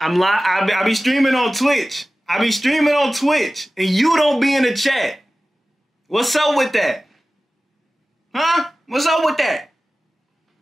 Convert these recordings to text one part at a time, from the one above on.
I'm li- I be, I be streaming on Twitch. I be streaming on Twitch, and you don't be in the chat. What's up with that? Huh? What's up with that?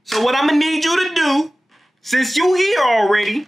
So what I'm gonna need you to do, since you here already,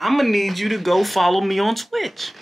I'm gonna need you to go follow me on Twitch.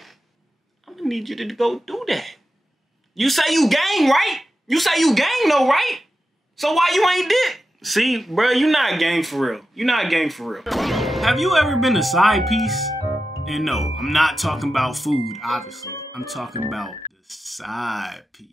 I'm gonna need you to go do that. You say you gang, right? You say you gang though, right? So why you ain't did? See, bro, you not gang for real. You not gang for real. Have you ever been a side piece? And no, I'm not talking about food, obviously. I'm talking about the side piece.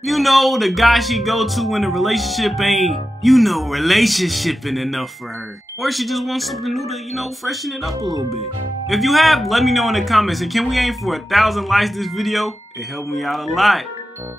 You know, the guy she go to when the relationship ain't, you know, relationshiping enough for her. Or she just wants something new to, you know, freshen it up a little bit. If you have, let me know in the comments. And can we aim for a thousand likes this video? It helped me out a lot.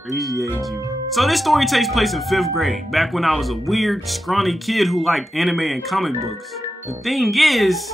You. So this story takes place in fifth grade, back when I was a weird, scrawny kid who liked anime and comic books. The thing is,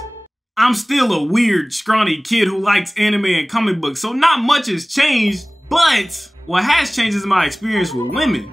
I'm still a weird, scrawny kid who likes anime and comic books, so not much has changed, but what has changed is my experience with women.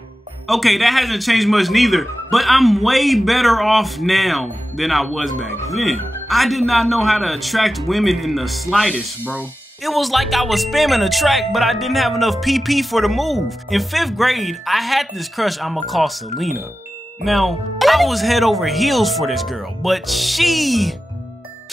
Okay, that hasn't changed much neither, but I'm way better off now than I was back then. I did not know how to attract women in the slightest, bro. It was like I was spamming a track, but I didn't have enough PP for the move. In fifth grade, I had this crush I'ma call Selena. Now, I was head over heels for this girl, but she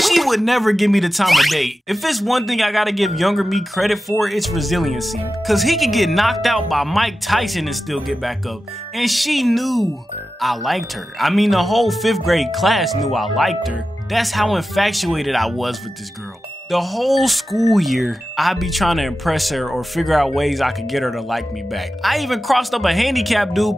she would never give me the time of day. If it's one thing I gotta give younger me credit for, it's resiliency. Cause he could get knocked out by Mike Tyson and still get back up. And she knew I liked her. I mean, the whole fifth grade class knew I liked her. That's how infatuated I was with this girl. The whole school year, I'd be trying to impress her or figure out ways I could get her to like me back. I even crossed up a handicapped dude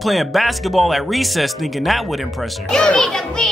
playing basketball at recess thinking that would impress her.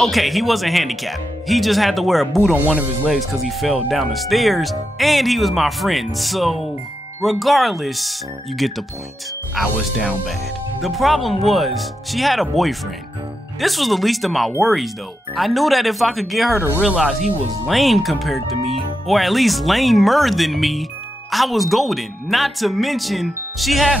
Okay, he wasn't handicapped. He just had to wear a boot on one of his legs because he fell down the stairs and he was my friend, so regardless, you get the point. I was down bad. The problem was, she had a boyfriend. This was the least of my worries though. I knew that if I could get her to realize he was lame compared to me, or at least lamer than me, I was golden. Not to mention, she had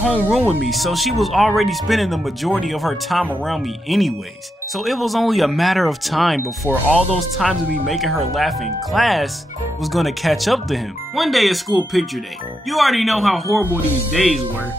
homeroom with me, so she was already spending the majority of her time around me anyways. So it was only a matter of time before all those times of me making her laugh in class was gonna catch up to him. One day at school picture day. You already know how horrible these days were.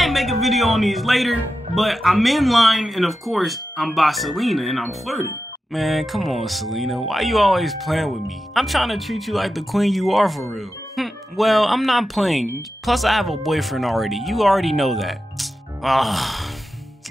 Might make a video on these later, but I'm in line and of course I'm by Selena and I'm flirting. Man, come on, Selena. Why you always playing with me? I'm trying to treat you like the queen you are for real. Hmm, well, I'm not playing. Plus, I have a boyfriend already. You already know that. Ah,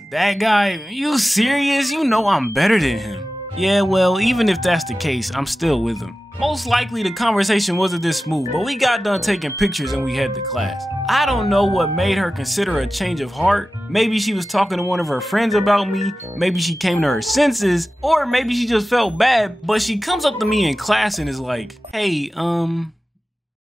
that guy, you serious? You know I'm better than him. Yeah, well, even if that's the case, I'm still with him. Most likely the conversation wasn't this smooth, but we got done taking pictures and we head to class. I don't know what made her consider a change of heart. Maybe she was talking to one of her friends about me, maybe she came to her senses, or maybe she just felt bad, but she comes up to me in class and is like, hey, um,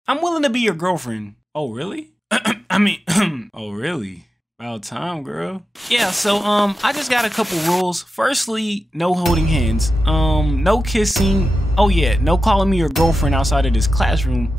I'm willing to be your girlfriend. Oh, really? I mean, oh, really? About time, girl. Yeah, so um I just got a couple rules. Firstly, no holding hands. Um, no kissing. Oh yeah, no calling me your girlfriend outside of this classroom.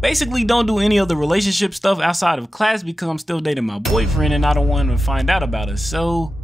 Basically, don't do any of the relationship stuff outside of class because I'm still dating my boyfriend and I don't want him to find out about it. So,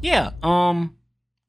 yeah, um,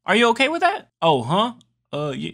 are you okay with that? Oh, huh? Uh, yeah,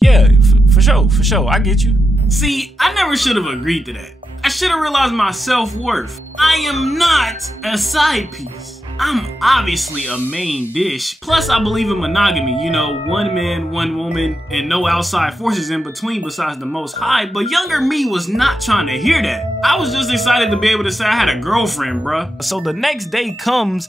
yeah, for sure, for sure. I get you. See, I never should have agreed to that. Should have realized my self-worth. I am not a side piece. I'm obviously a main dish. Plus, I believe in monogamy. You know, one man, one woman, and no outside forces in between besides the most high. But younger me was not trying to hear that. I was just excited to be able to say I had a girlfriend, bruh. So the next day comes,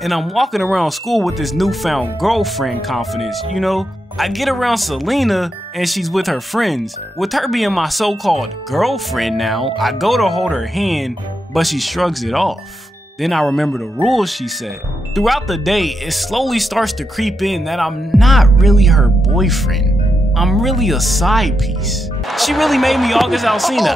and I'm walking around school with this newfound girlfriend confidence, you know? I get around Selena and she's with her friends. With her being my so-called girlfriend now, I go to hold her hand, but she shrugs it off. Then I remember the rules she said. Throughout the day, it slowly starts to creep in that I'm not really her boyfriend. I'm really a side piece. She really made me August Alsina.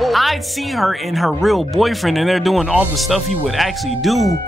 Oh. I'd see her and her real boyfriend and they're doing all the stuff you would actually do,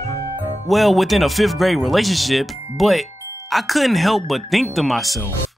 well, within a fifth grade relationship, but I couldn't help but think to myself,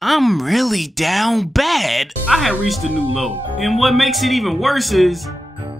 I'm really down bad. I had reached a new low. And what makes it even worse is,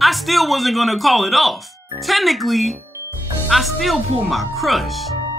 I still wasn't gonna call it off. Technically, I still pull my crush.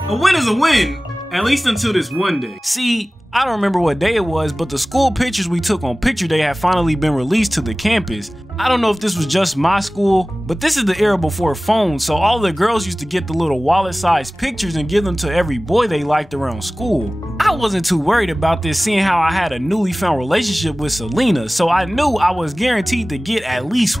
A win is a win, at least until this one day. See, I don't remember what day it was, but the school pictures we took on picture day had finally been released to the campus. I don't know if this was just my school, but this is the era before phones, so all the girls used to get the little wallet-sized pictures and give them to every boy they liked around school. I wasn't too worried about this seeing how I had a newly found relationship with Selena, so I knew I was guaranteed to get at least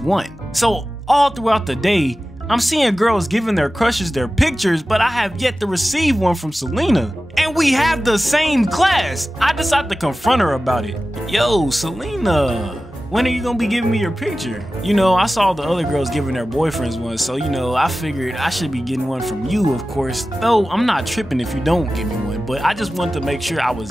one. So all throughout the day, I'm seeing girls giving their crushes their pictures, but I have yet to receive one from Selena. And we have the same class. I decided to confront her about it. Yo, Selena, when are you gonna be giving me your picture? You know, I saw the other girls giving their boyfriends one, so you know, I figured I should be getting one from you, of course. Though I'm not tripping if you don't give me one, but I just wanted to make sure I was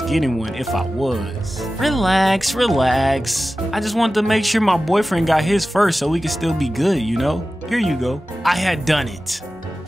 getting one if I was. Relax, relax. I just wanted to make sure my boyfriend got his first so we could still be good, you know? Here you go. I had done it.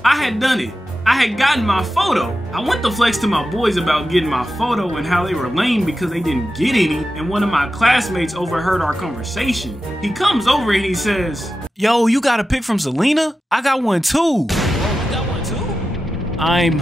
I had done it. I had gotten my photo. I went to flex to my boys about getting my photo and how they were lame because they didn't get any, and one of my classmates overheard our conversation. He comes over and he says, Yo, you got a pic from Selena? I got one too. Oh, you got one too? I'm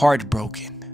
heartbroken,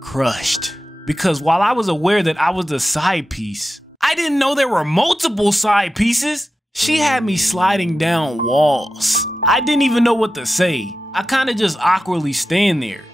crushed. Because while I was aware that I was the side piece, I didn't know there were multiple side pieces. She had me sliding down walls. I didn't even know what to say. I kinda just awkwardly stand there.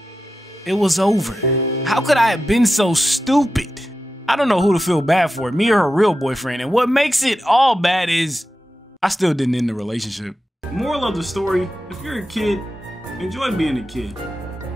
It was over. How could I have been so stupid? I don't know who to feel bad for, me or her real boyfriend, and what makes it all bad is I still didn't end the relationship. Moral of the story, if you're a kid, enjoy being a kid.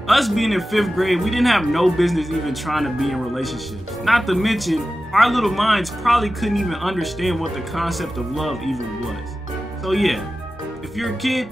Us being in fifth grade, we didn't have no business even trying to be in relationships. Not to mention, our little minds probably couldn't even understand what the concept of love even was. So yeah, if you're a kid,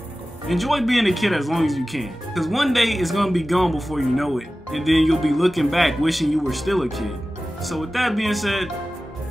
enjoy being a kid as long as you can. Because one day it's going to be gone before you know it. And then you'll be looking back wishing you were still a kid. So with that being said,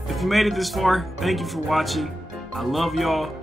if you made it this far, thank you for watching. I love y'all.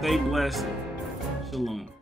Stay blessed. Shalom.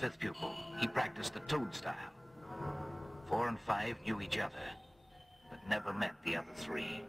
Fifth pupil, he practiced the toad style. Four and five knew each other, but never met the other three.